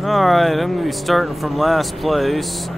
Alright, I'm going to be starting from last place.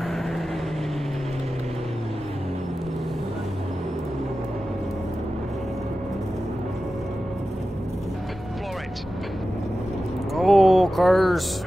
Oh, cars.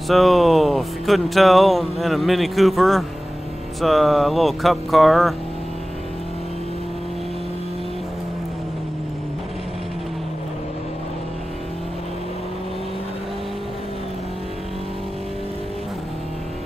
So, if you couldn't tell, I'm in a Mini Cooper. It's a little cup car.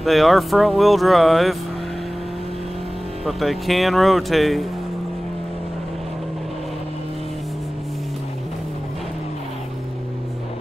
They are front wheel drive, but they can rotate.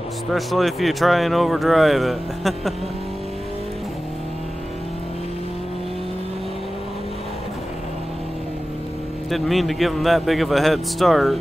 Especially if you try and overdrive it. Didn't mean to give them that big of a head start.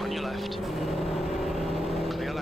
On your left. Clear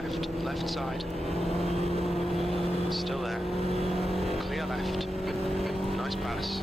left. Left side. Still there. Clear left. Nice pass.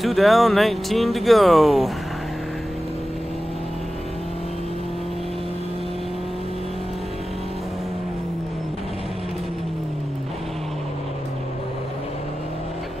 Two down, 19 to go.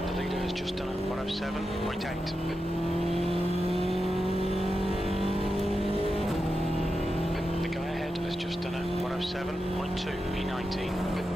The leader has just done a 107.8. The guy ahead has just done a 107.2 E19.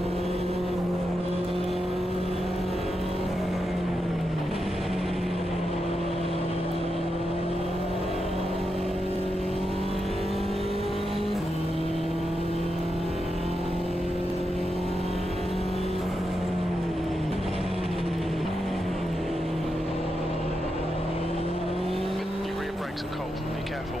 Your rear brakes are cold. Be careful.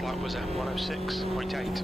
That was at 106.8.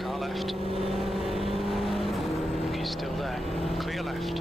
Car left. He's still there. Clear left.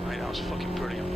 Mate. That was fucking brilliant.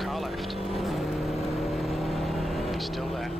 Car left. He's still there.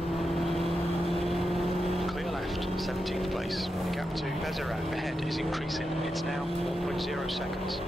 Clear 17th place. Gap to Bezerat ahead is increasing. It's now 1.0 seconds.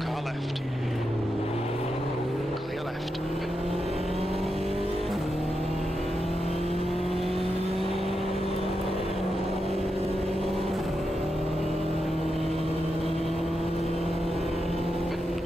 Car left. Clear left.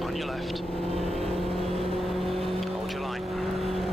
On your left. Hold your line.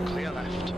Clear left.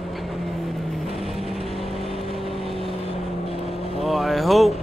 Well, I hope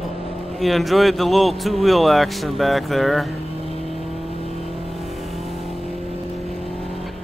you enjoyed the little two-wheel action back there.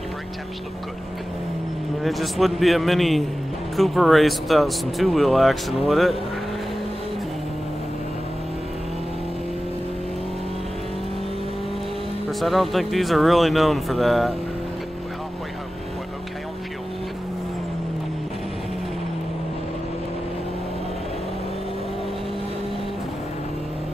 Your brake temps look good. I mean, it just wouldn't be a mini Cooper race without some two-wheel action, would it? Of course, I don't think these are really known for that. We're halfway home. We're okay on fuel.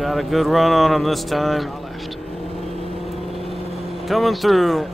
Got a good run on him this time. Coming through.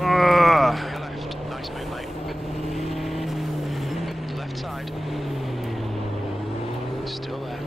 Ugh. Clear left. Nice move, mate. Left side. Still there.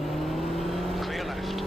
Clear left.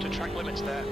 To track limits there.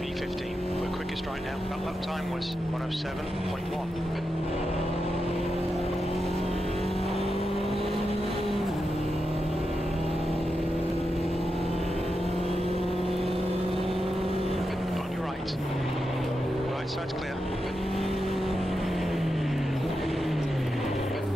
P15. We're quickest right now. That lap time was 107.1. On your right. Right side's clear.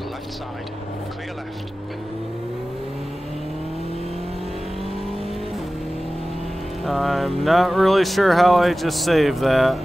Left side. Clear left. I'm not really sure how I just saved that.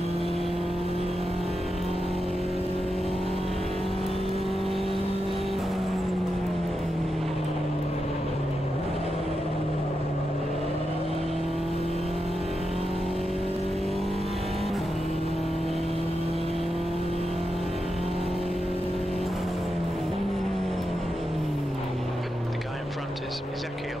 The guy in front is Ezekiel.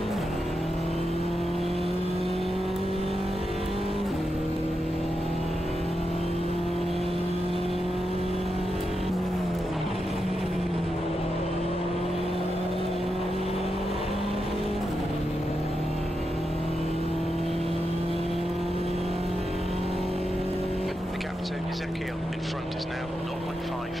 Ezekiel in front is now 0.5.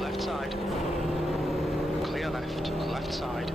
Left side. Clear left. Left side.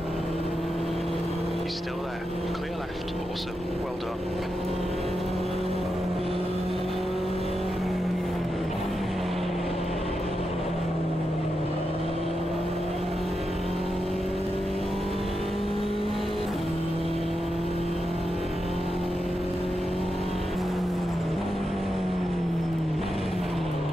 He's still there. Clear left. Awesome. Well done.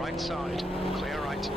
Right side. Clear right.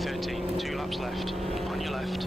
P13, two laps left. On your left.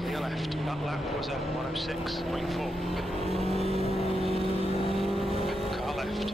Clear left. That lap was at 106.4. Car left.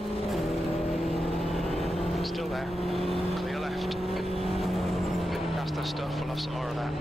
Still there. Clear left. That's the stuff, we'll have some more of that.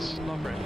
Is. Lover it.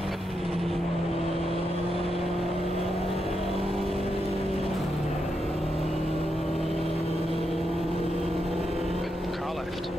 Car left.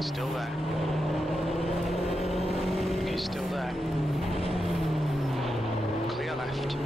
Still there. He's still there. Clear left.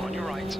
On your right.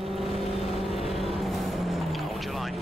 Hold your line.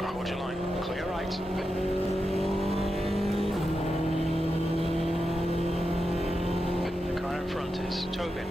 Hold your line. Clear right. The car in front is Tobin.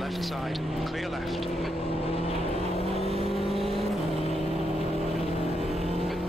Left side. Clear left.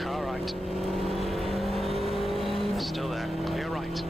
Car right. Still there. Clear right.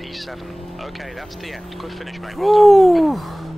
E7. Okay, that's the end. Good finish, mate. Well!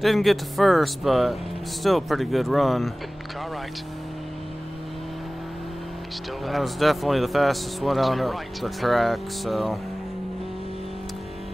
Didn't get to first, but still a pretty good run. Car right. He's still That was definitely the fastest one on the, the track, so.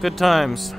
Good times.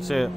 See it.